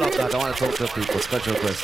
hold up that. I want to talk to people. Special request.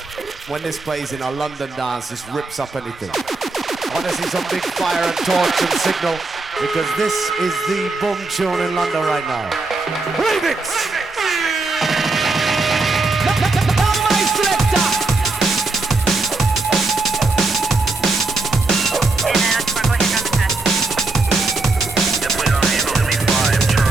When this plays in a London dance, this rips up anything. I want to see some big fire and torch and signal because this is the boom tune in London right now. Remix!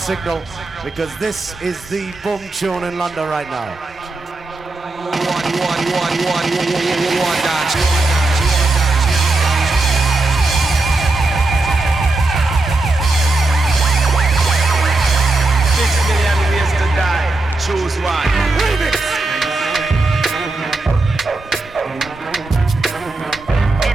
Signal because this is the boom tune in London right now.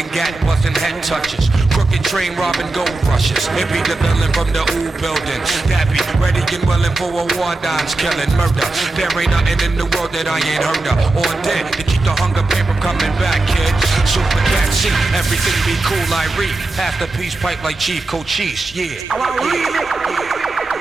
Making gat busting head touches. Crooked train robbing gold rushes. Maybe the villain from the old building. That be ready and willing for a war dance, killing murder. There ain't nothing in the world that I ain't heard of. Or dead to keep the hunger pain from coming back, kid. Super cat see everything be cool, I read. Half the peace pipe like Chief Cochise, yeah.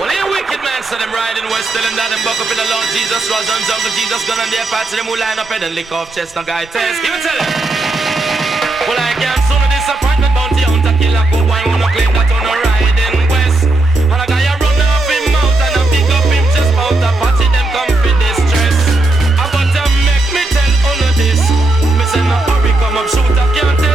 Well, here wicked man, so them riding west, telling that them buck up in the Lord Jesus, was on jump of Jesus, gun on their parts, them who line up and then lick off chest, no guy test. Give it tell him.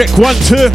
Check, one, two.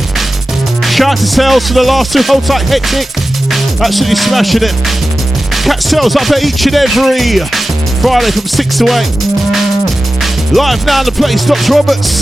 Shout to sales for the last two. Hold tight, hectic. Absolutely smashing it. Cat sales up at each and every Friday from 6 to 8. Live now in the place, Dr. Roberts.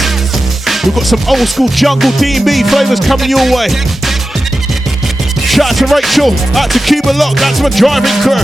We've got some old school jungle D&B flavours coming your way. Shout out to Rachel, out to Cuba Lock, out to my driving crew.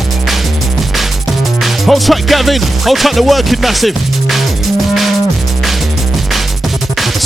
Hold tight, Gavin. Hold tight, the working massive.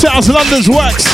Sounds London's Wax.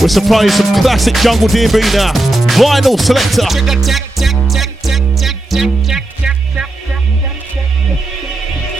We're supplying some classic jungle D&B now. Vinyl selector.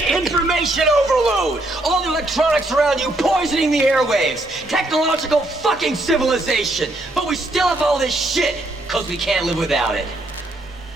Information overload. All the electronics around you poisoning the airwaves. Technological fucking civilization. But we still have all this shit because we can't live without it.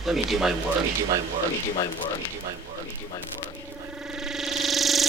Let me do my work. Let me do my work. Let me do my work. Let me do my work. Let me do my work. Let me do my work.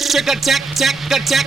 Trigger tech, tech, tech,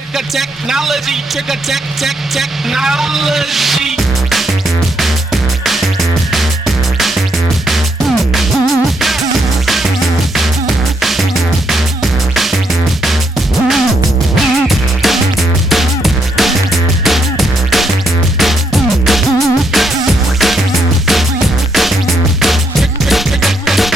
technology. Trigger tech, tech, technology.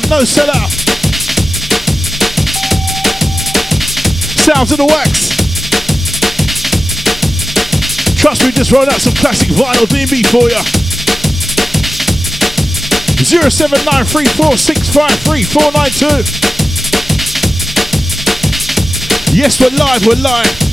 One, no sellout. Sounds of the wax. Trust me, just rolled out some classic vinyl DB for you. 0793465342. Yes, we're live, we're live.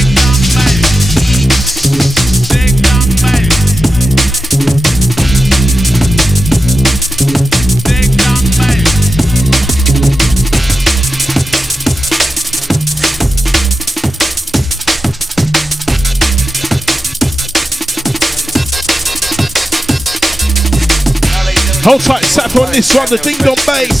the ding dong bass.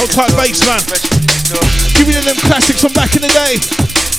Hold tight bass, man. Give me them classics from back in the day.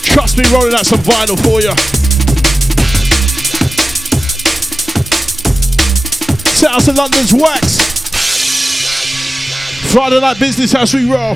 Trust me, rolling out some vinyl for you. South of London's Wax. Friday night business house we roll.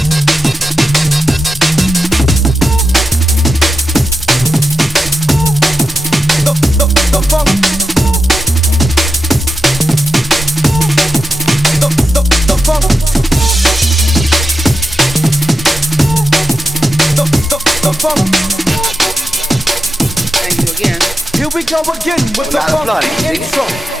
Here we go again with the funky intro.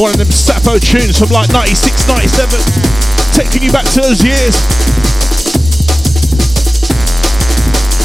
One of them Sappho tunes from like 96, 97. Taking you back to those years.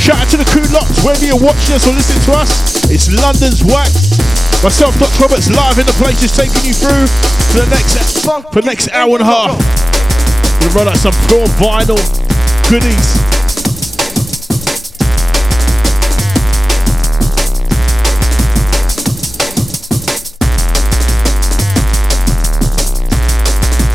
Shout out to the crew lots, whether you're watching us or listening to us. It's London's Wax. Myself, Dr. Roberts, live in the place, just taking you through for the next for the next hour and a half. We'll run out some pure vinyl goodies.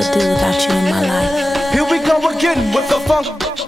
Would do without you in my life. Here we go again with the funk.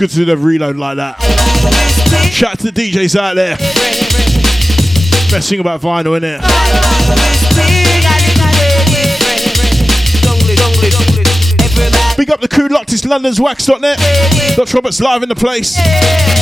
Good to do the reload like that. Shout out to the DJs out there. Best thing about vinyl, innit? Big up the crew locked, it's London's Wax.net. Dr. Roberts live in the place.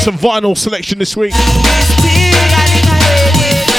Some vinyl selection this week.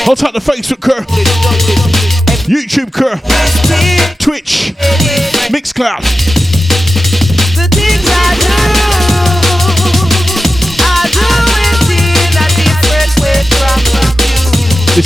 Hold tight the Facebook crew, YouTube crew, Twitch, Mixcloud.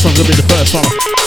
One's gonna be the first one.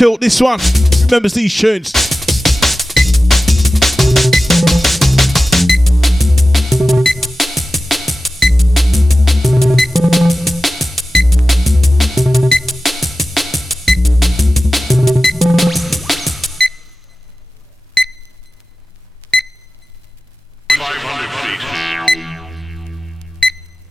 tilt this one. Remembers these tunes.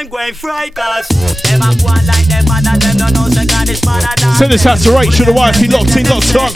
them going fright us. Them a one like them man and them don't know the God is man Send this out to Rachel, the wife, he locked in, locked up.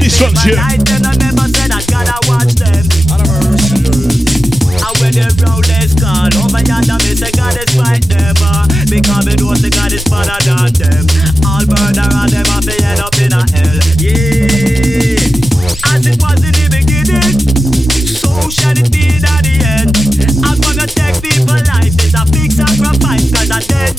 This one's you.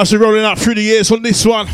As we're rolling out through the years on this one.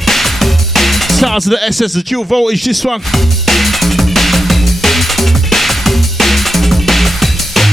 Sounds of the SS, the dual voltage, this one.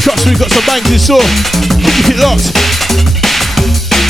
Trust me, we've got some bangs in store. Keep it locked.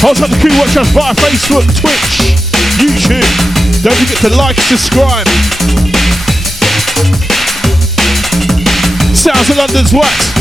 Hold up the crew, watch us via Facebook, Twitch, YouTube. Don't forget to like, subscribe. Sounds of London's wax.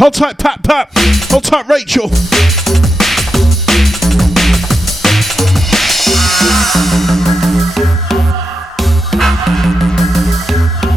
Hold tight, Pat Pat. Hold tight, Rachel.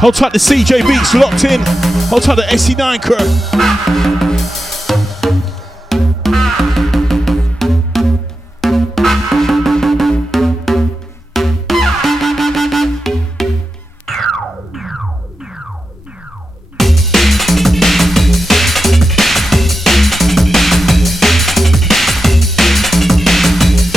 Hold tight, the CJ Beats locked in. Hold tight, the SE9 crew.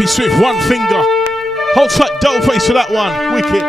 Last Swift, one finger. Hold tight, double face for that one. Wicked.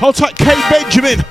Hold tight, K Benjamin.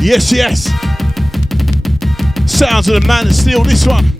Yes, yes. Sounds of the man of steel, this one.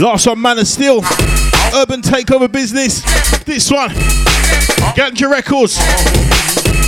Last one, Man of Steel. Urban Takeover Business. This one. Ganja Records.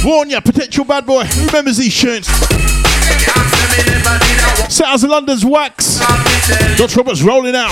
Warn ya, potential bad boy. Who remembers these tunes? Sounds of London's Wax. Dutch Roberts rolling out.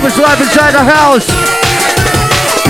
This is live inside the house.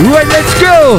Right, let's go.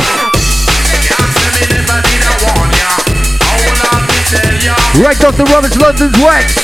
Right, Dr. Roberts, London's Wax.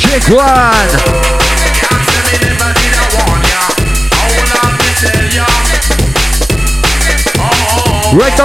Check one.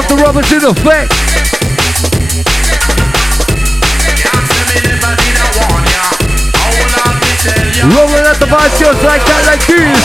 Dr. Roberts in effect. Rolling out the just like that, like this.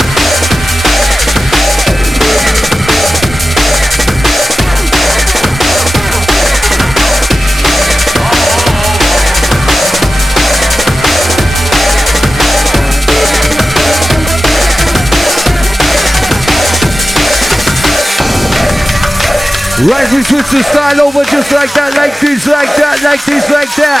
Right, we switch the style over just like that, like this, like that, like this, like that.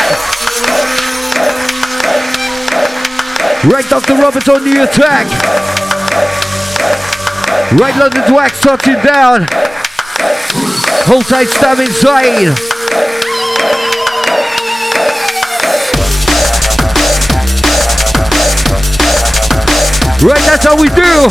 Right, Dr. Roberts on the attack. Right, London's wax touching down. Hold tight, stab inside. Right, that's how we do.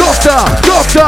Doctor, doctor.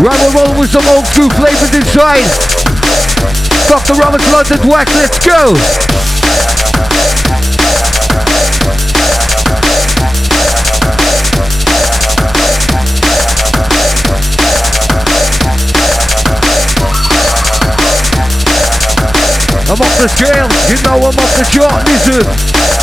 Right, rolling with some old school flavors inside. Dr. Roberts London Wax, let's go. I'm off the scale, you know I'm off the chart, listen.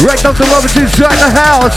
Right, Dr. Roberts inside the house.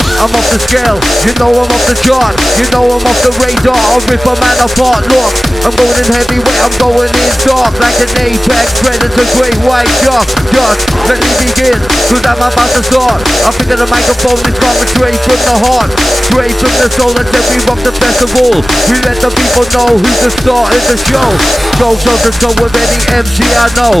I'm off the scale, you know I'm off the chart, you know I'm off the radar, I'll rip a man apart, look, I'm going in heavyweight, I'm going in dark, like an apex predator, great white shark, just let me begin, cause I'm about to start, I pick up the microphone, it's coming straight from the heart, straight from the soul, and then we rock the festival, we let the people know who's the star in the show, go toe to toe with any MC I know,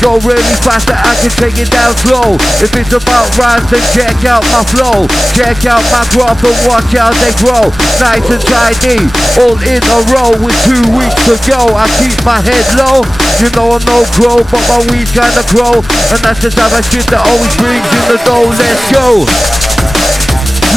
go really fast that I can take it down slow, if it's about rhymes then check out my flow, check out my graph and watch how they grow. Nice and tidy, all in a row with two weeks to go. I keep my head low, you know I'm no crow, but my weed's kinda grow. And that's the type of shit that always brings in the dough. Let's go.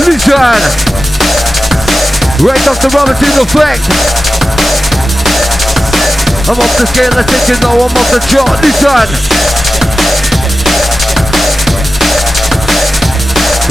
Listen. Right Dr. Roberts in effect. I'm off the scale, I think you know I'm off the chart. Listen.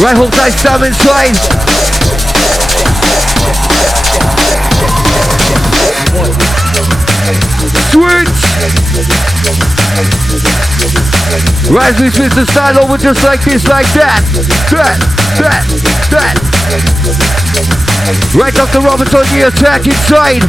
Right hook tight, stab inside. Switch. We switch the style over just like this, like that. That, that, that. Right, Dr. Roberts on the attack inside.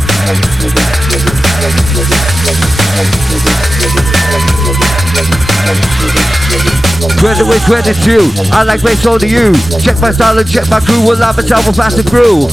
Credit due. I like bass on to you. Check my style and check my crew. We'll have a with faster crew.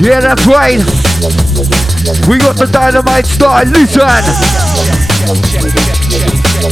Yeah, that's right. We got the dynamite style. Listen.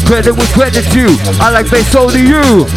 Credit with credit due. I like bass on to you.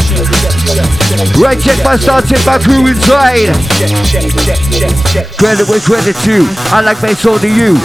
Right, check my style, check my crew inside. Credit with credit due. I like bass on to you.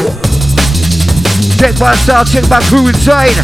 Check my style, check my crew inside.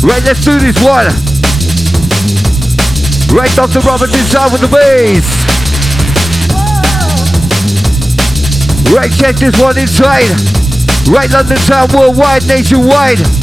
Right, let's do this one. Right, Dr. Roberts inside with the bass. Right, check this one inside. Right, London town, worldwide, nationwide.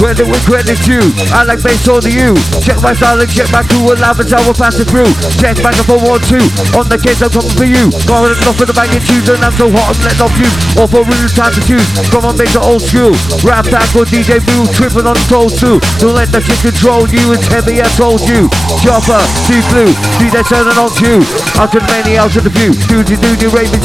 Credit with credit due. I like bass on to you. Check my style and check my and love and we're passing through. Check microphone one two. On the case I'm coming for you. Going off with the banging tunes and I'm so hot I'm letting off you. All for real time to choose. Come on to old school. Rap tackle DJ Boo tripping on the toes too. Don't let the shit control you. It's heavy I told you. Chopper, see blue. DJ turning on you. Out to the many, out to the view. Duty, duty, raving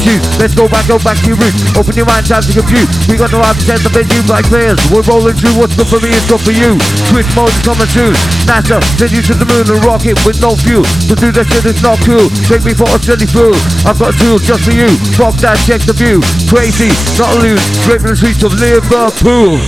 shoes. Let's go back, go back to your roots. Open your mind, time to compute. We got no options the venue like players. We're rolling through what's for me it's good for you. Switch modes coming soon. NASA send you to the moon and rocket with no fuel. To do that shit is not cool. Take me for a silly fool. I've got a tool just for you. Fuck that, check the view. Crazy, not loose. From the streets of Liverpool.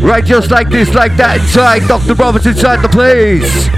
Right, just like this, like that inside. Dr. Roberts inside the place.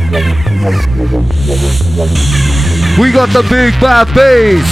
We got the big bad bass.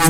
We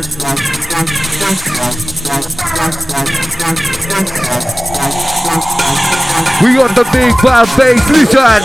got the big bad bass, listen.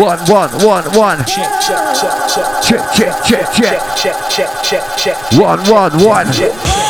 One, one, one, one. Check, check, check, check. One, one, one. Check, check,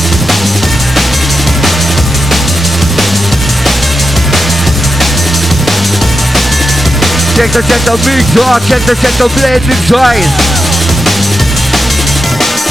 Check the check the mixer, check the check the blade inside.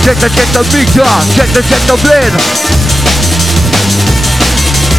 Check the check the mixer, check the check the blade.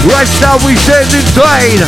Right now we stand inside.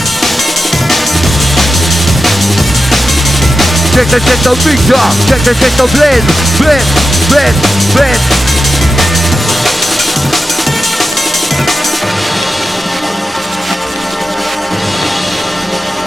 Check the check the mixer, check the check the blade, blade, blade, blade.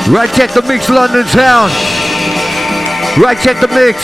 Right check the mix London town. Right check the mix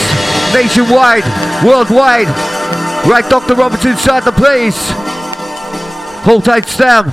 nationwide, worldwide. Right Dr. Roberts inside the place. Hold tight Stam.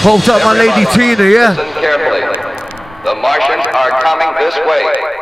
Hold tight my lady Tina, yeah? Listen carefully. The Martians are coming this way.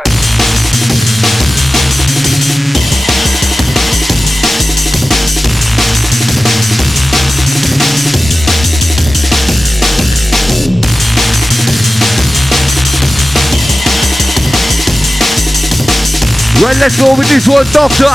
Right, let's go with this one, Doctor.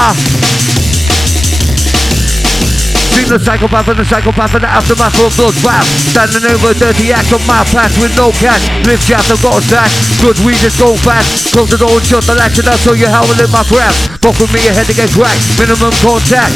Seen the psychopath and the psychopath and the aftermath of bloodbath. Standing over dirty act on my path with no cash. Live shaft, I've got a stash. Good weed is going fast. Close the door and shut the latch and I'll show you how I live my craft. Fuck with me, your head to get cracked. Minimum contact.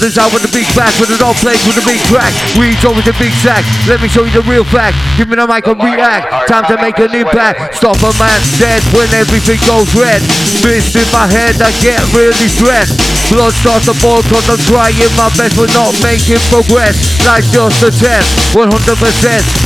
This out with the big back with it all plays with a big crack. We Weed's with the big sack. Let me show you the real fact. Give me the mic and react. Time to make an impact. Stop a man dead when everything goes red. Fist in my head, I get really stressed. Blood starts to boil cause I'm trying my best but not making progress. Like just a test, 100%.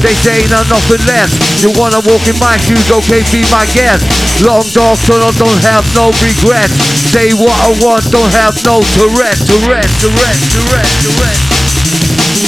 They say ain't nothing less. You wanna walk in my shoes, okay, be my guest. Long so I don't have no regrets. Say what I want, don't have no Tourette, Tourette, Tourette, Tourette, Tourette.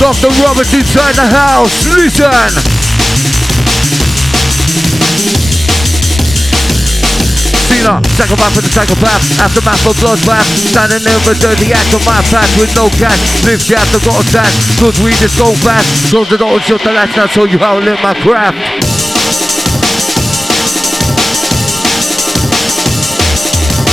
Dr. Roberts inside the house, listen! Cena, psychopath for the psychopath, aftermath for bloodbath, standing there for dirty act on my path with no cash, live shaft, I've got a stash, good weed is go fast, close the door and shut the latch, now show you how I live my craft.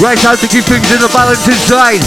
Right how to keep things in the balance inside.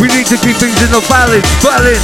We need to keep things in the balance, balance.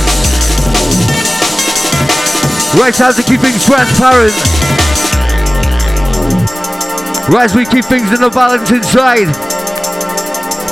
Right how to keep things transparent. Right as we keep things in the balance inside.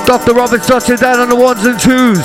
Dr. Roberts touching down on the ones and twos.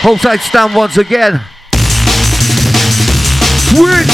Hold tight stand once again. Switch!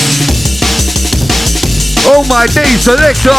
Oh my day, selector!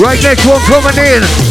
Right next one coming in.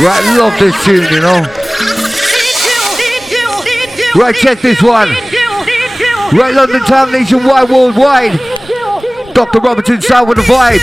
Right, love this tune, you know. Right, check this one. Right, London Town, nationwide, worldwide. Dr. Roberts inside with the vibe.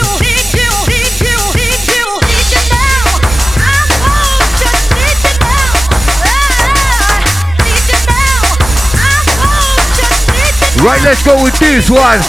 Right, let's go with this one.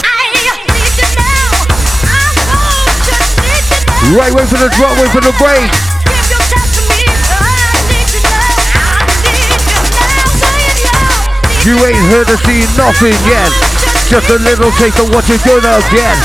Right, wait for the drop, wait for the break. You ain't heard or seen nothing yet. Just a little taste of what you're gonna get.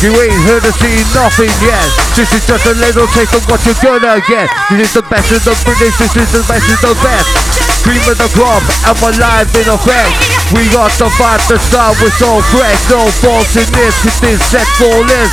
You ain't heard or seen nothing yet. This is just a little taste of what you're gonna get. This is the best of the British, this is the best of the best. Cream of the crop, and we're live in effect. We got the vibe to start with so fresh. No faults in this, cause this set for this.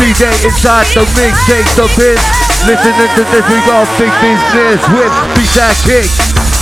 DJ inside the mix, take the piss. Listening to this, we got big business with beat that kick,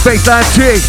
baseline chick.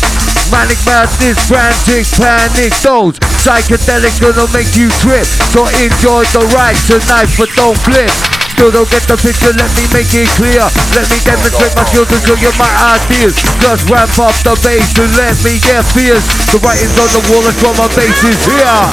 Manic madness, frantic, panic, those psychedelics gonna make you trip. So enjoy the ride tonight, but don't flip. Still don't get the picture, let me make it clear. Let me demonstrate my skills and show you my ideas. Just ramp up the bass and let me get fierce. The writing's on the wall and and bass is here.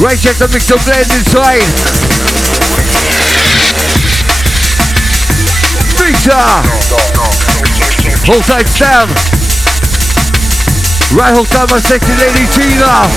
Right, check the mix of blend inside. Mixer. Hold tight down. Right, hold tight my sexy lady Tina.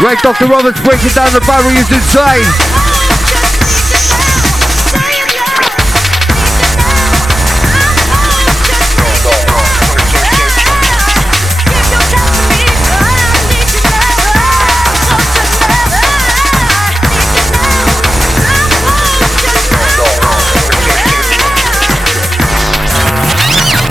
Right, Dr. Roberts breaking down the barriers inside.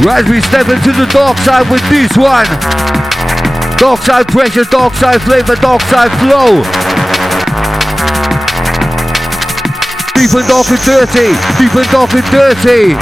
Right, we step into the dark side with this one. Dark side pressure, dark side flavor, dark side flow. Deep and dark and dirty, deep and dark and dirty.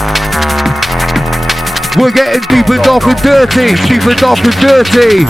We're getting deep and dark and dirty, deep and dark and dirty.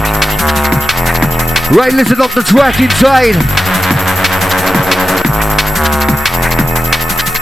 Right, listen up the track inside.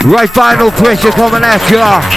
Right, final pressure coming at ya.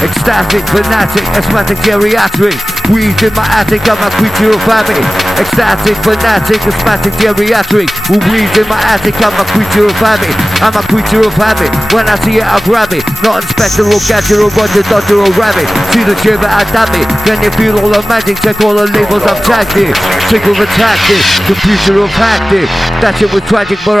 Ecstatic, fanatic, asthmatic, geriatric. Weed in my attic, I'm a creature of habit. Ecstatic, fanatic, asthmatic, geriatric. Weed in my attic, I'm a creature of habit. I'm a creature of habit. When I see it, I grab it. Not inspector or gadget or roger, dodger or rabbit. See the shiver, I dab it. Can you feel all the magic? Check all the labels, I've tagged it. Sick of attacked it. Computer have hacked it. That shit was tragic, but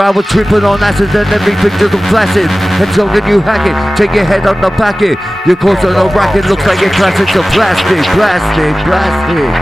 I was tripping on acid and everything just flaccid. And so can you hack it? Take your head on the packet. Your course on the racket looks like your classics of plastic, plastic, plastic.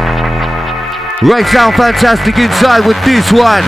Right, sound fantastic inside with this one.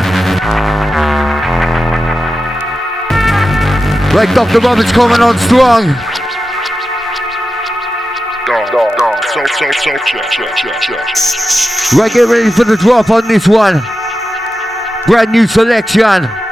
Right, Dr. Roberts coming on strong. Right, get ready for the drop on this one. Brand new selection.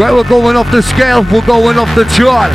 Right, we're going off the scale, we're going off the chart.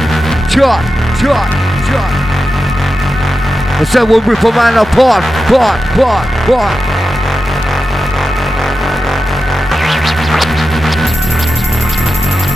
Chart, chart, chart. I said we'll rip a man apart, part, part, part.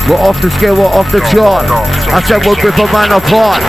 We're off the scale, we're off the chart. I said we'll rip a man apart.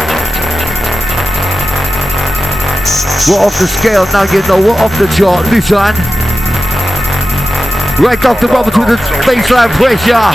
We're off the scale, now you know we're off the chart. Listen. Right, off the Roberts with the baseline pressure.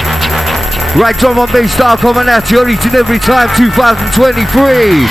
Right, drum and bass style coming at you each and every time 2023.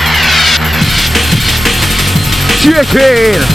Check it.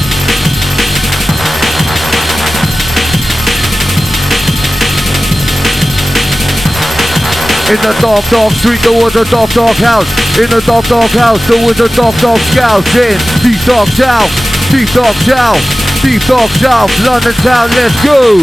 In the dark, dark street, there was a dark, dark house. In the dark, dark house, there was a dark, dark scouts. In deep dark south, deep dark south, deep dark south, London town, let's go.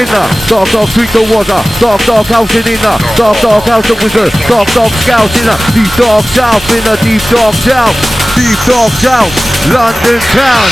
In the dark, dark street, there was a dark, dark house in the dark, dark house, there was a dark, dark scout in the deep dark south, in the deep dark south, deep dark down, London town.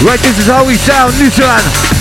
Right, this is how we sound, listen.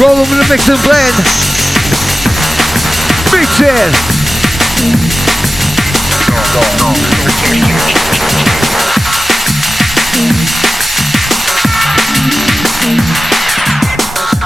Rolling with the mix and blend. Mix it.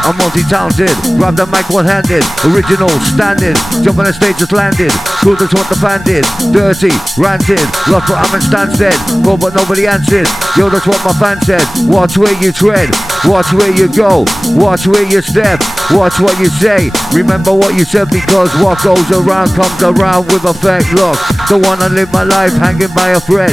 I'm multi-talented, grab the mic one-handed, original, standing, jump on the stage just landed, cool that's what the fan did, dirty, ranted, lost what I'm in Stansted, but nobody answered, yo that's what my fan said, watch where you tread, watch where you go, watch where you step, watch what you say, remember what you said because what goes around comes around with effect, look, don't wanna live my life hanging by a thread,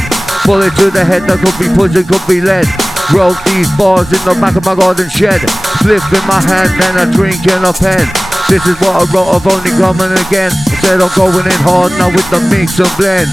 bullet to the head that could be poison, could be lead, Broke these bars in the back of my garden shed. Flip in my hand and a drink and a pen. This is what I wrote, I've only coming again. I said I'm going in hard now with the mix and blend.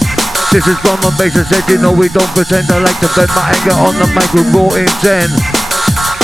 This is from my base I said, you know we don't pretend. I like to vent my anger on the mic with raw intent.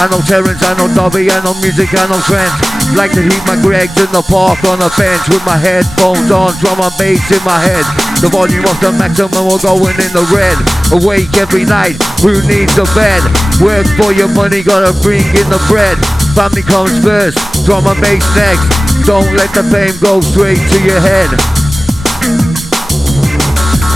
I know Terrence, I know Dobby, I know music, I know trends. Like to heat my Greggs in the park on a bench with my headphones on, drum and bass in my head. The volume of the maximum, we're going in the red. Awake every night, who needs a bed? Work for your money, gotta bring in the bread. Family comes first, drum and bass next. Don't let the fame go straight to your head.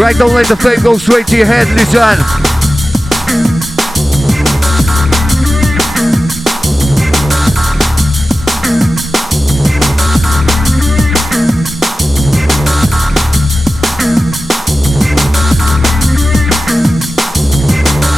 Right, don't let the fame go straight to your head, listen.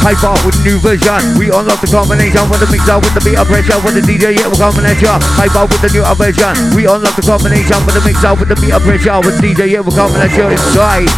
Hype out with new version. We unlock the combination with the mixer, with the beat of pressure, with the DJ, yeah, we're coming at ya. Hype out with the new version. We unlock the combination with the mixer, with the beat of pressure, with the DJ, yeah, we're coming at ya inside.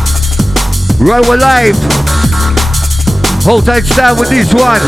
Right, we're live. Hold tight, stand with this one.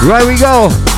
Right we go.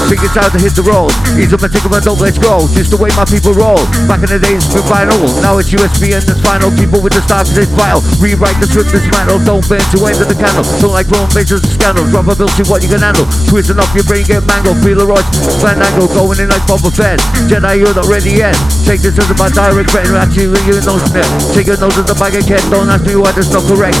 Think time to hit the road. Ease up and take my dope, let's go. Just the way my people roll. Back in the days, it's vinyl. Now it's USB and it's final. People with the stocks, it's vital. Rewrite the script, dismantle. Don't bend to end of the candle. Don't like wrong bases and scandal. Drop a bill, see what you can handle. Twisting off your brain, get mangled. Feel a rush, angle. Going in like Boba Fett. Jedi, you're not ready yet. Take this as my direct friend. Actually, you know net. Take your nose of the bag of cat. Don't ask me why that's not correct.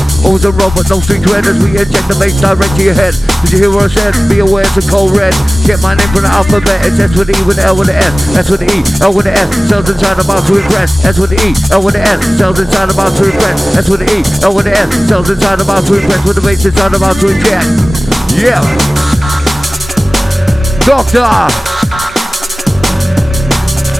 Always a robot, no street as we inject the bass direct to your head. Did you hear what I said? Be aware it's a cold red. Get my name from the alphabet. It's S with the E with the L with the S. S with the E, L with the S. Cells inside mouth to impress. S with the E, L with the S. Cells inside mouth to impress. S with the E, L with the S. Cells inside mouth to impress. With the bass inside mouth to inject. Yeah. Doctor.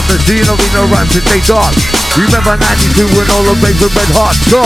Love the scene of no rhymes since they dark. Remember 92 when all the bass were red hot. Go!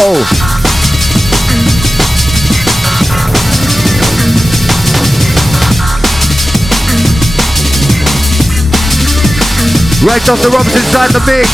Right off the Robinson inside the mix.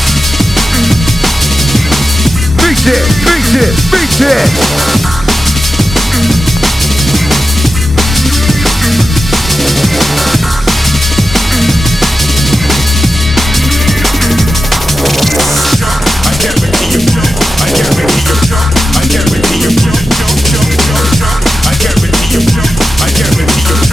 Mix it, mix it, mix it.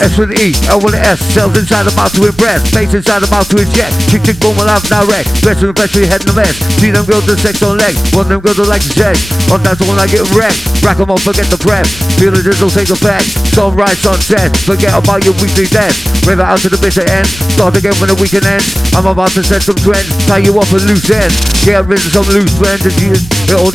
S with the E, L with the S, cells inside the mouth to impress, face inside the mouth to inject, chick chick boom alive direct, best with the we head in the vest, see them girls with sex on legs, one of them girls who like to sex, on that's the one I get wrecked, rack them up, forget the prep, feel the drizzle take effect, sunrise, sunset, forget about your weekly death, river out to the bitter end, start again when the weekend ends, I'm about to set some trends, tie you up a loose ends, get rid of some loose ends, and you, it all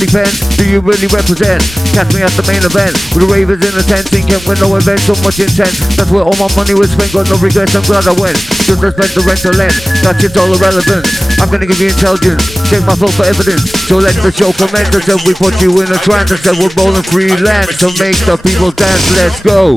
depends, do you really represent, catch me at the main event, With the ravers in the tent, thinking with no event, so much intent. That's where all my money was spent, got no regrets, I'm glad I went. Just to spend the rent to lent, that shit's all irrelevant. I'm gonna give you intelligence, check my flow for evidence. So let the show commence, I said we put you in a trance, I said we're rolling freelance, so make the people dance, let's go.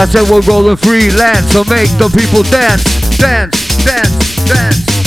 I said we're rolling freelance, so make the people dance, dance, dance, dance.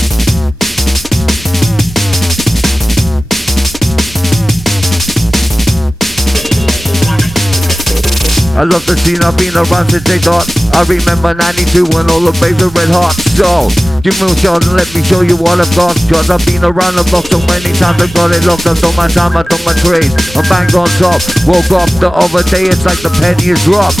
I love the scene, I've been around since they thought. I remember 92 when all the babes were red hot. So, give me a shot and let me show you what I've got. Cause I've been around the block so many times I got it locked I took my time, I took my trade. I'm bang on top, woke up the other day It's like the penny is dropped.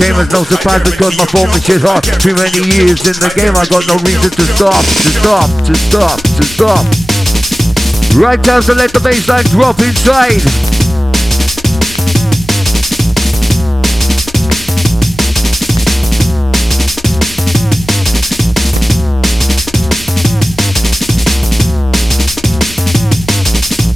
Came as no surprise because my form is shit hot. Too many years in the game, I got no reason to stop To stop, to stop, to stop. Right time to let the bassline drop inside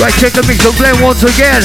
Right, check the mix and blend once again.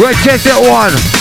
Right, check that one.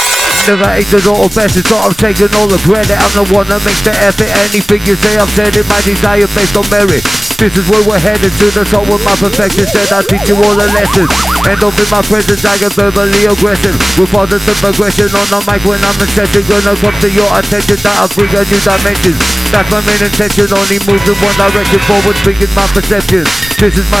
Never ate the best, it's not I'm taking all the credit. I'm the one that makes the effort. Anything you say I'm it. My desire based on merit This is where we're headed to the top with my perfection Said I'll teach you all the lessons. End up in my presence I get verbally aggressive. With positive aggression on the mic when I'm in session Gonna come to your attention that I bring a new dimension. That's my main intention Only moves in one direction Forward speaking my perception This is my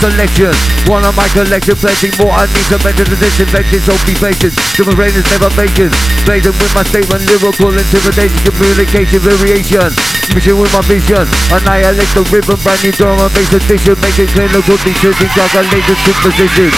selection One of my collection Plenty more I need to mention the disinfection So be patient. The rain is never vacant Blazing with my statement Lyrical intimidation Communication variation. Mission with my vision Annihilate the rhythm Brand new drum and bass addition Making clinical decisions Calculate the position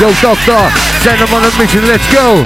Yo doctor Send them on a mission Let's go.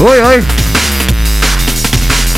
Oi oi.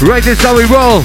Right this how we roll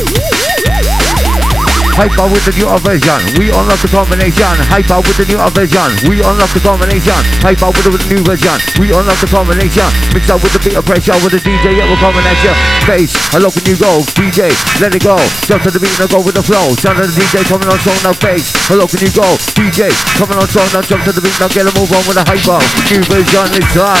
Hyper with the new version. We unlock the combination. Hyper with the new version. We unlock the combination. Hyper with the new version. We unlock the combination. Mix up with the bit of pressure with the DJ. Yeah, we're coming at you. Bass. Hello, can you go? DJ, let it go. Jump to the beat and go with the flow. Sound of the DJ coming on song now. Bass. Hello, can you go? DJ, coming on song now. Jump to the beat now. Get a move on with the hyper. New version is on.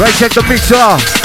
Right, check the mixer.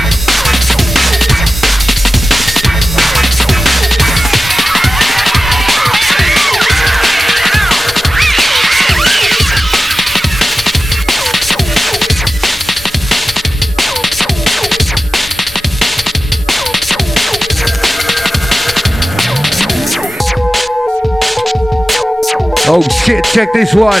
Oh shit, check this one.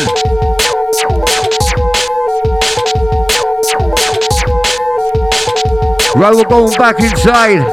Right, we're going back inside.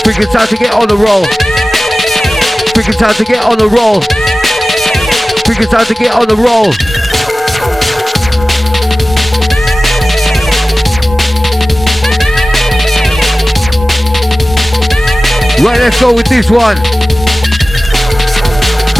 Freaking time to get on the roll. it's time to get on the roll. it's time to get on the roll. Right, let's go with this one.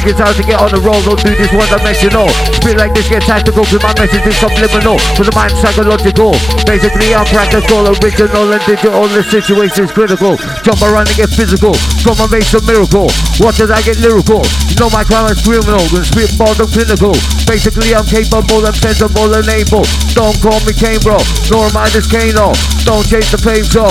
It's time to get on the roll, don't do this one dimensional. Spit like this, get tactical, cause my message is subliminal. For the mind psychological. Basically, I'm practical, original and digital. The situation's critical. Jump around and get physical. Come and make some miracle. Watch as I get lyrical. You know my crime is criminal, and spitball them clinical. Basically, I'm capable, I'm sensible and able. Don't call me Kane, bro, nor am I this Kano. Don't chase the fame show.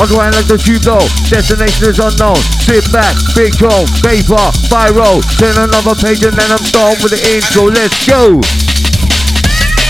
I'm going like the tube though. Destination is unknown. Sit back, big cone, vapor, viral. Turn another page and then I'm done with the intro. Let's go.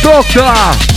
Doctor.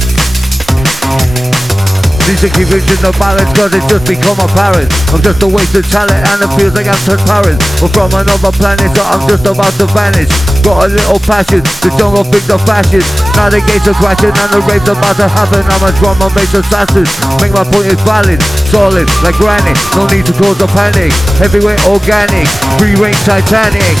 Music division of balance cause it just become apparent. I'm just a wasted talent and it feels like I'm transparent. But from another planet so I'm just about to vanish. Got a little passion, the jungle thinks the fashion. Now the gates are crashing and the rave's about to happen. I'm a drummer makes assassin. Make my point is valid, solid like granite. No need to cause a panic. Heavyweight organic, free range titanic.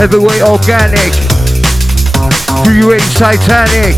Heavyweight organic Titanic.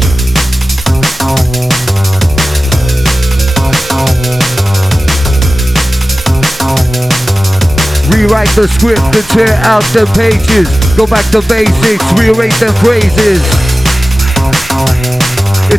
Rewrite the script and tear out the pages. Go back to basics, rearrange the phrases.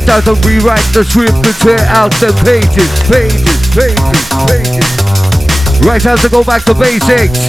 Time to rewrite the script and tear out the pages, pages, pages, pages. Right time to go back to basics.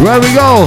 Where we go?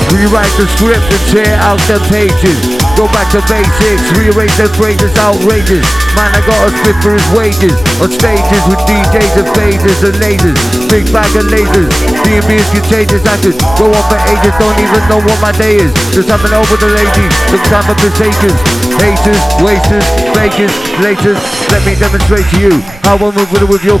Rewrite the script and tear out the pages. Go back to basics, rearrange the phrases outrageous. Man, I got a spit for his wages. On stages with DJs and phasers and lasers. Big bag of lasers. D&B is contagious. I could go on for ages, don't even know what my day is. Just having over the ladies, time for takers. Haters, wasters, fakers, laters. Let me demonstrate to you how I move with with your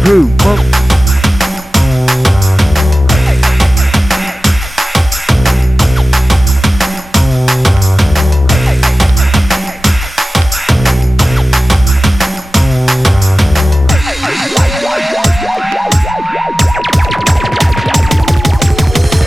crew.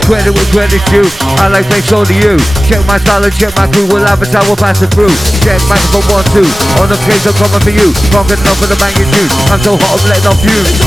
Credit with credit due. I like make sure to you. Check my style and check my crew. We'll have a tower passing through. Check my microphone one two. On the case, I'm coming for you. Conquered enough for the juice. I'm so hot I'm letting off fumes.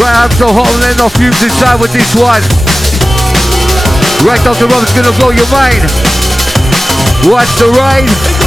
Right, I'm so hot I'm letting off fumes inside with this one. Right, Dr. Rob's gonna blow your mind. Watch the ride.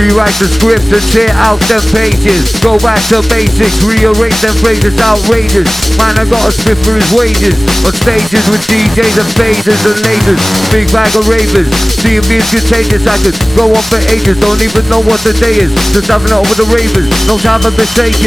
Rewrite the script and tear out them pages. Go back to basics, rearrange them phrases outrageous. Man, I got a spit for his wages. On stages with DJs and phasers and lasers. Big bag of ravers. Seeing me is contagious. I could go on for ages. Don't even know what the day is. Just having it over the ravers. No time for mistakes.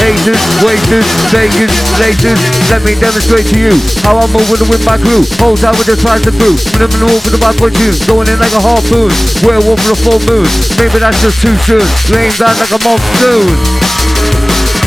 Haters, wasters, fakers, lasers. Let me demonstrate to you how I'm moving with my crew. Hold out with the price of crew. Minimum over the bad boy tunes. Going in like a harpoon. Werewolf with a full moon. Maybe that's just too soon. Rain down like a monsoon.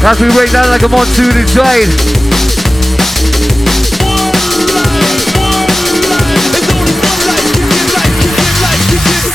As we rain down like a monsoon inside.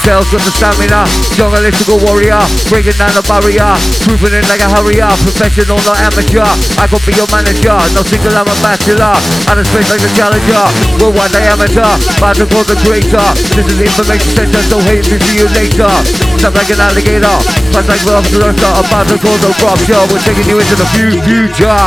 Sales got the stamina, journalistical warrior, breaking down the barrier, proving it like a hurrier, professional not amateur. I could be your manager, no single I'm a bachelor, out of space like the challenger, worldwide diameter, about to call the creator. This is the information center, so hate to see you later. Stop like an alligator, fast like Rob Director, about to call the Show. We're taking you into the future.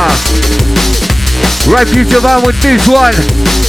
Right, future man with this one.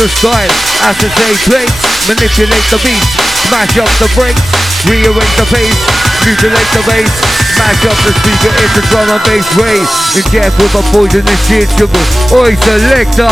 And bass, be the style, acetate plates, manipulate the beat, smash up the brakes, rearrange the pace, mutilate the bass, smash up the speaker, it's a drum and bass rave. In death with a poisonous shit, sugar, oi selector,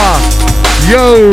yo!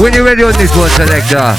When you're ready on this one, selector,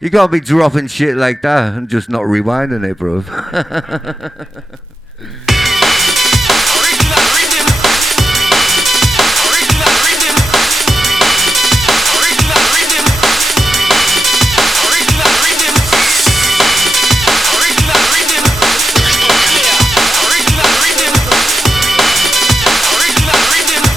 you can't be dropping shit like that and just not rewinding it, bro.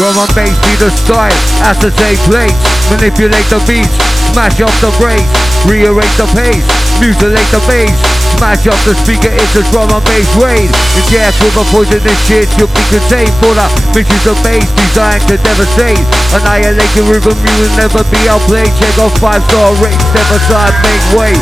Drum and bass be the style, acetate plates, manipulate the beats, smash up the brakes, rearrange the pace, mutilate the bass, smash up the speaker, it's a drum and bass raid. You gas with a poisonous shit, you'll be contained for the missions of bass designed to devastate. Annihilate your rhythm, you will never be outplayed. Check out five star rates, step aside, make way.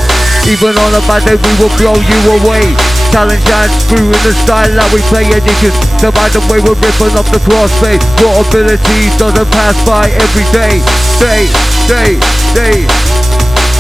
Even on a bad day, we will blow you away. Challenge and screw in the style that we play edition. So by the way we're ripping off the crossfade. Your ability doesn't pass by every day. Day, day, day.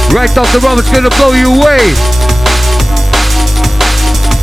Right, Dr. Robert's gonna blow you away.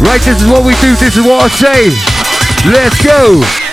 Right, this is what we do, this is what I say. Let's go.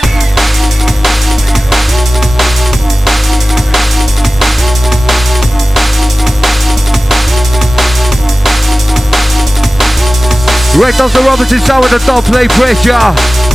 Right, Dr. Robinson sound with the top play pressure.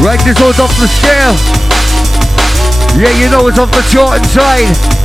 Right, this one's off the scale. Yeah, you know it's off the short side.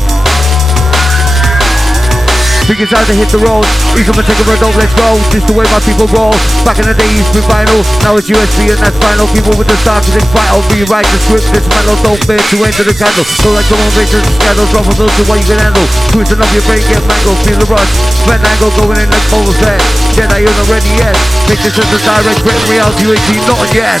Figures how to hit the road. Of them take a red dog, let's go. Just the way my people roll. Back in the day, used to be vinyl. Now it's USB and that's final. People with the start to this vital. Rewrite the script, this mellow don't bear to enter the candle. So like the motivation, the scandal. Drop a to what you can handle. Twisting up your brain, get mango, feel the rush. Spread angle, going in like Boba Fett. Jedi, you're not ready yet. Make this as a direct threat, reality, you ain't not yet.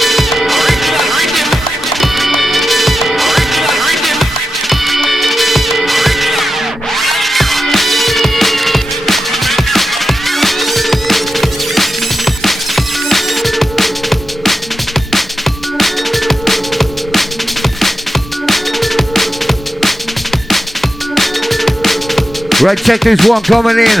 Right, check this one coming in.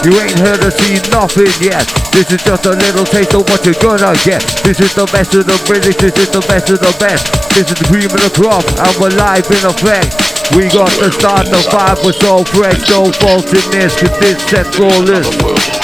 You ain't heard or seen nothing yet. This is just a little taste of what you're gonna get. This is the best of the British, this is the best of the best. This is the cream of the crop, and we're live in effect. We got to start the vibe, we're so fresh, no fault in this, cause this set's flawless.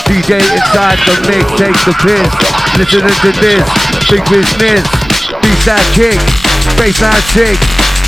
DJ inside the mix takes the piss. Listening to this, big business. Beat that kick, baseline sick.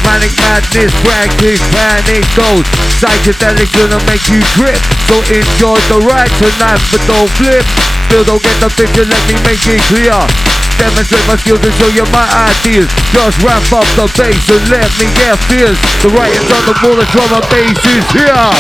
Manic madness, practice, panic goes Psychedelic gonna make you trip So enjoy the ride tonight but don't flip. Still don't get the picture, let me make it clear. Demonstrate my skills and show you my ideas. Just ramp up the bass and let me get fierce. The writings on the wall, the drum and bass is here.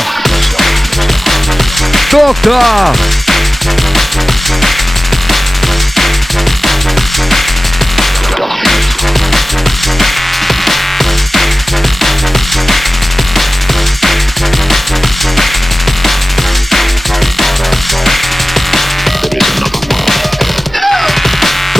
Doctor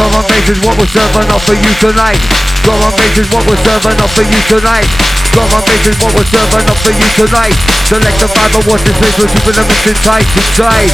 And bass is what we're serving up for you tonight. And bass is what we're serving up for you tonight. And bass is what we're serving up for you tonight. Select the and watch this place, we're keeping the mix inside, inside.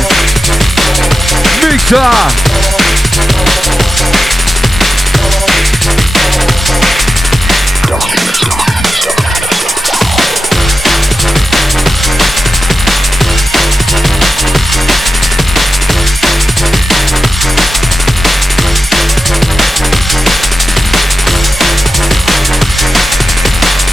Mixer!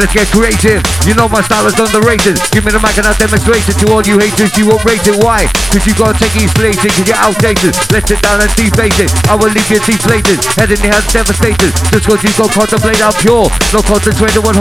Let's get creative. You know my style is underrated. Give me the mic and I'll demonstrate it to all you haters. You won't rate it. Why? Cause you gotta take these places cause you're outdated. Let's sit down and deflate it. I will leave you deflated. Head in the hands devastated. Just cause you go contemplate, I'm pure. No concentrated, 100%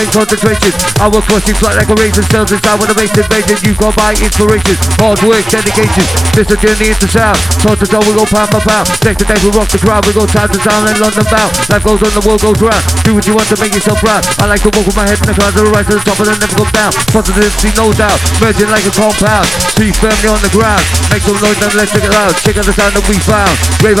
concentration. I will cross you flat like a razor. Cells inside with a base invasion. You got my inspiration. Hard work, dedication. This a journey into sound. Toss to toe, we go pound by pound. Next day, we rock the crowd. We go town to town and London bound. Life goes on, the world goes round. Do what you want to make yourself proud. I like to walk my head in the clouds. I'll Rise to the top and then never go down. Positivity, no doubt. Merging like a compound. Feet firmly on the ground. Make some noise and let's check it out. Check out the sound that we found. Rave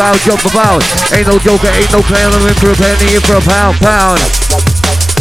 out, jump about. Ain't no joker, ain't no clown. I'm in for a penny, in for a pound, pound.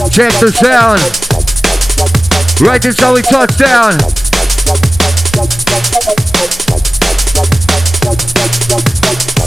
Check the sound. Right this how we touch down.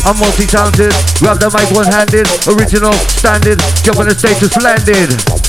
I'm multi-talented, grab the mic one-handed, original, standard, jump on the stage just landed.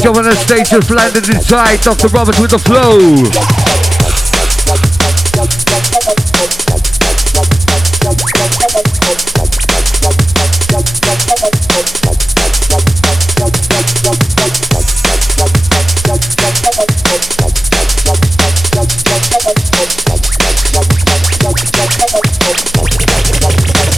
Jump on the stage just landed inside, Dr. Roberts with the flow.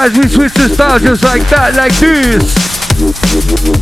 As we switch the style just like that, like this.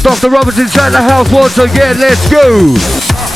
Dr. Roberts inside the house once again, let's go.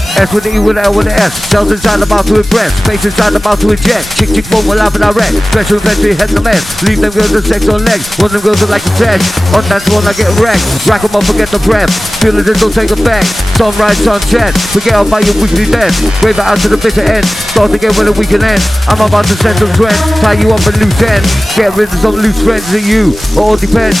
S with the E with the L with the S. Cells inside the mouth to impress. Space inside the mouth to inject. Chick chick boom will and I wreck. Special eventually head the man. Leave them girls with sex on legs. One them girls are like a sex. On that one I get wrecked. Rack 'em up, forget the breath. Feel it, don't take back. Sunrise, sunset. Forget about your weekly best. Wave it out to the bitter end. Start again when the weekend ends. I'm about to set some trends. Tie you up in loose ends. Get rid of some loose friends in you. All depends.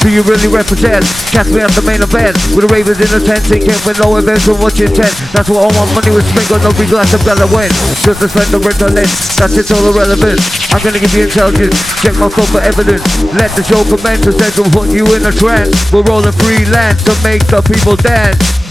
Do you really represent? Catch me at the main event. With the ravens in the tent. Thinking with no events from what you intend. That's what all my money was spent. Reason to better win. Just to spend the list. That's it's all irrelevant. I'm gonna give you intelligence. Check my phone for evidence. Let the show commence. Essential put you in a trance. We're rolling freelance to make the people dance.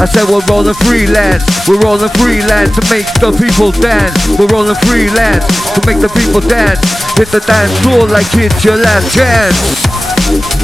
I said we're rolling freelance, we're rolling freelance to make the people dance. We're rolling freelance to make the people dance. Hit the dance floor like it's your last chance.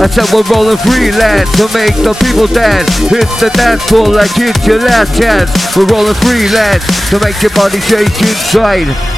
I said we're rolling freelance to make the people dance. Hit the dance floor like it's your last chance. We're rolling freelance to make your body shake inside.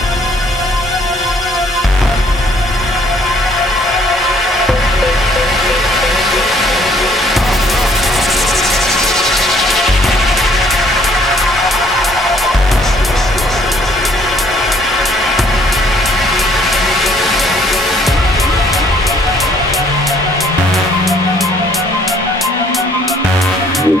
Credit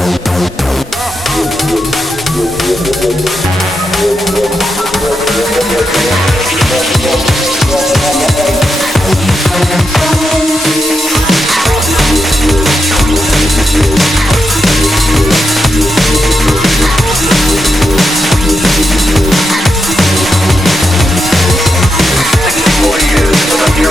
with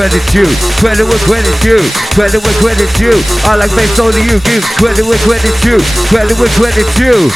credit due, credit with credit due, credit with credit due. I like based on you, give credit with credit due, credit with credit due.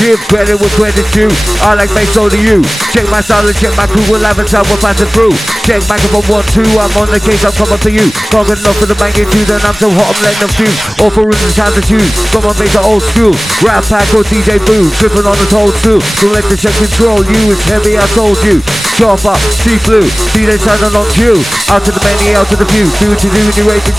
Give credit with credit due. I like based on you. Check my style and check my crew. We'll have a time we're passing through. Check back if I want to. I'm on the case. I'm coming for you. Can't enough for the banging tunes and I'm so hot. I'm letting them fuse. All for reasons time to choose. Come on, make the old school. Rap pack or DJ Boo. Tripping on the toad stool. Don't let the check control you. It's heavy. I told you. Sharp up, see blue, DJ turning on you. Out to the many, out to the few. Do what you do you raise and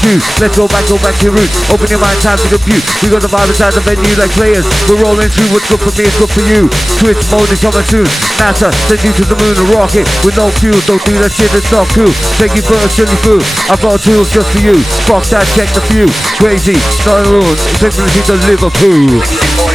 choose. Let's go back, go back to roots. Open your mind, time to compute. We got the vibe inside the venue like players. We're rolling through what's good for me, it's good for you. Twitch mode is coming soon. NASA send you to the moon and rocket with no fuel. Don't do that shit, it's not cool. Take you for a silly fool. I've got tools just for you. Fuck that, check the few. Crazy, not alone. Technology to the Liverpool.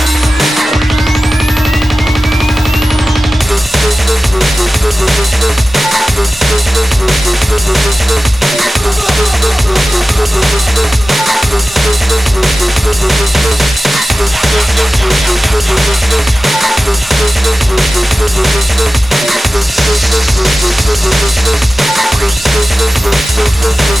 Oh, oh,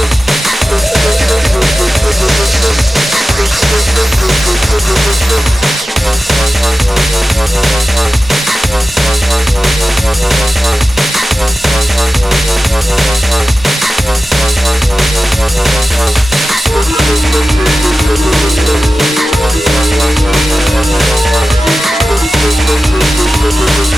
oh,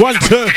one, two.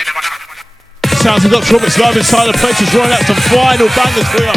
Sounds of Dr. Roberts live inside the place is rolling out some final bangers for you.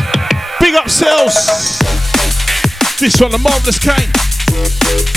Big up sales. This one, the Marvellous Cain.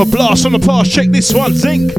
Another blast on the past. Check this one, Zinc.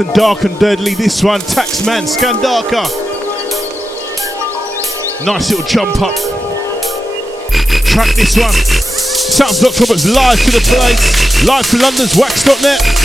And dark and deadly. This one, Taxman Skandaka. Nice little jump up. Track this one. Sounds Dr. Roberts live to the place. Live to London's wax.net.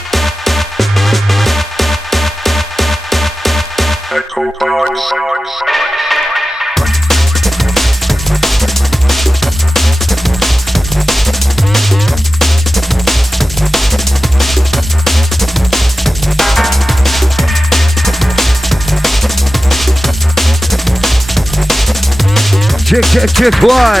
Check one.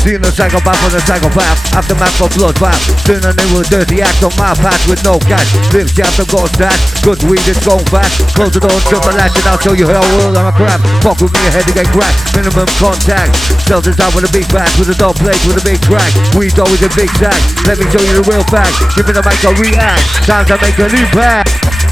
Seeing the psychopath on the psychopath Aftermath for bloodbath Synonym with dirty act on my path with no cash. Lives out the ghost dash Good weed it's going fast. Close the door, jump the latch and I'll show you how well I'm a crap. Fuck with me, your head to get cracked. Minimum contact. Sell this out with a big back With a dog plate with a big track. Weed's always a big sack. Let me show you the real fact. Give me the mic, I'll react. Times I make a new Pure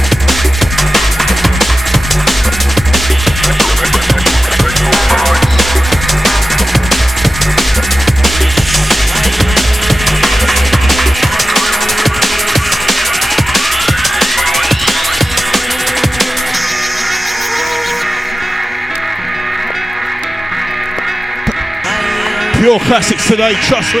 trust me.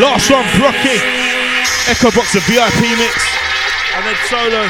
Last one, Brockie. Echo Box, of VIP mix. And then solo.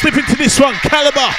Slip into this one, Calibre.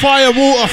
Fire water.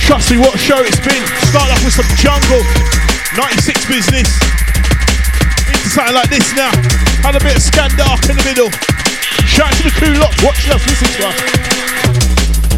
Trust me, what show it's been. Start off with some jungle, 96 business. Something like this now. Had a bit of Skandark in the middle. Shout out to the crew lot watching us, listen to us.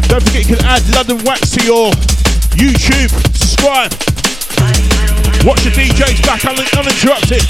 Don't forget you can add London Wax to your YouTube. Subscribe. Watch the DJs back un- uninterrupted.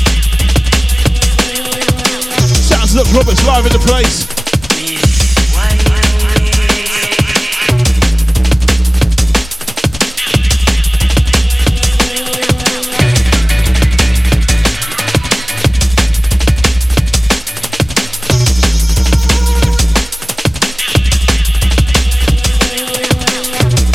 Sounds look Roberts live in the place.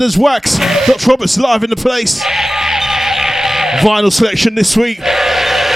London's Wax. Dr. Roberts live in the place. Vinyl selection this week.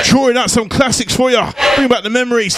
Drawing out some classics for you. Bring back the memories.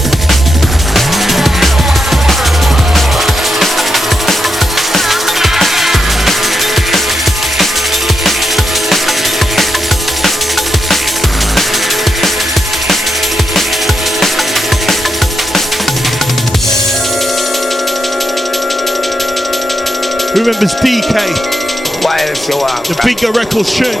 Remembers DK? Why is you want? The bigger record tune.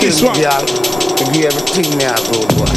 This one. If you give everything me good boy.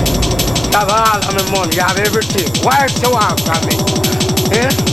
You have all of my money, you have everything. Why is you want from me? Eh?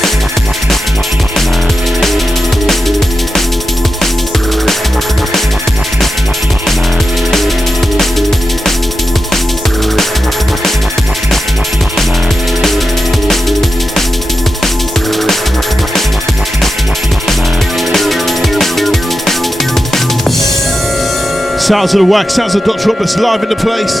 Of the wax, sounds of Dr. Roberts live in the place.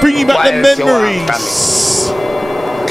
Bringing back Why the is you want memories.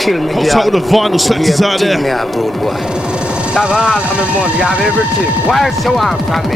Kill me, girl. some of the vinyl selectors out there. Me a good boy. Have all of my money, have everything. Why is you want from me?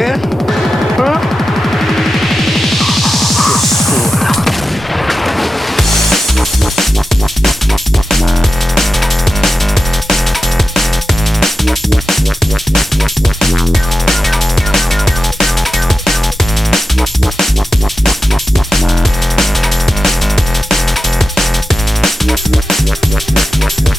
Eh?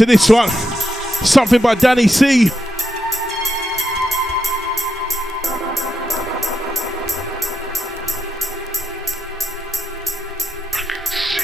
Into this one. Something by Danny C.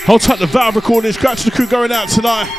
Hold tight the Valve recordings. Scratch the crew going out tonight.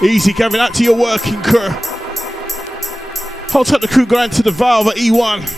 Easy, Gavin, out to your working crew. Hold tight the crew going to the Valve at E1.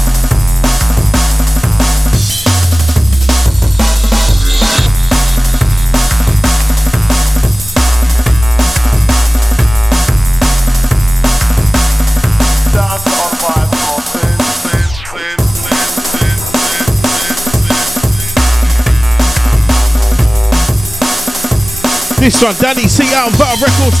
This one, Danny C out on Battle Records.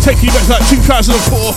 Taking you back to like 2004.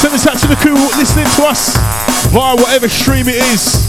Send this out to the crew listening to us via whatever stream it is.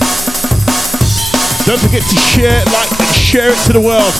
Don't forget to share, like, and share it to the world.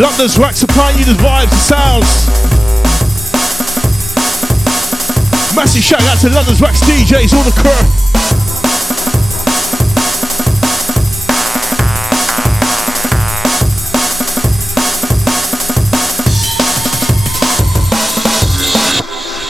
London's Wax supplying you the vibes, the sounds. Massive shout out to London's Wax DJs, all the crew.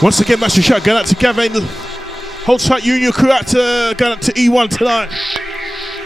Once again, massive shout going out to Gavin. Hold tight, your crew out to going out to E1 tonight.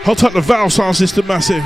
Hold tight the Valve sound system, massive.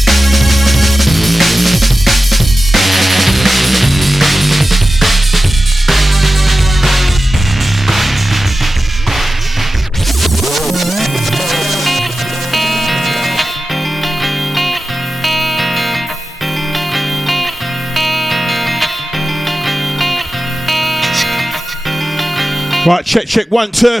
Check, check, one, two.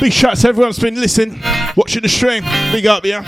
Big shout to everyone that's been listening, watching the stream. Big up, yeah.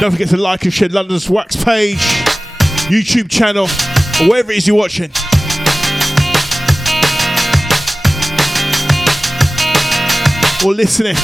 Don't forget to like and share London's Wax page, YouTube channel, or wherever it is you're watching. Or listening.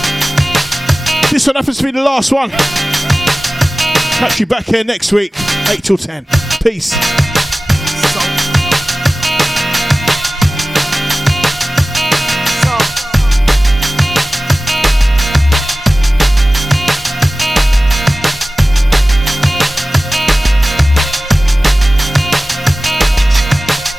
This one happens to be the last one. Catch you back here next week, 8 till 10. Peace.